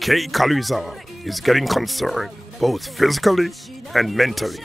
Kei Karuizawa is getting concerned both physically and mentally.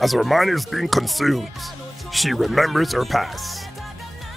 As her mind is being consumed, she remembers her past.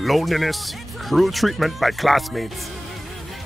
Loneliness, cruel treatment by classmates,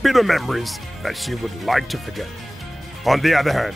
bitter memories that she would like to forget. On the other hand,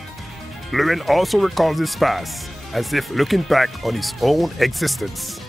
Ryuen also recalls his past as if looking back on his own existence.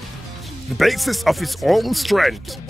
The basis of his own strength,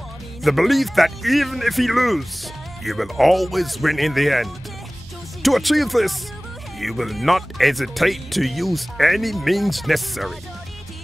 the belief that even if he loses, he will always win in the end. To achieve this, you will not hesitate to use any means necessary.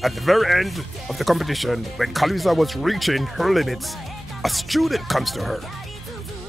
At the very end of the competition, when Kaluiza was reaching her limits, a student comes to her.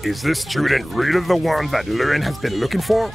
Is this student really the one that Ryuen has been looking for?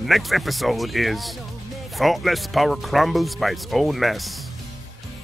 Next episode is Thoughtless Power Crumbles by its own mess.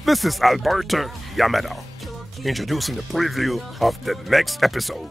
This is Alberto Yamada, introducing the preview of the next episode.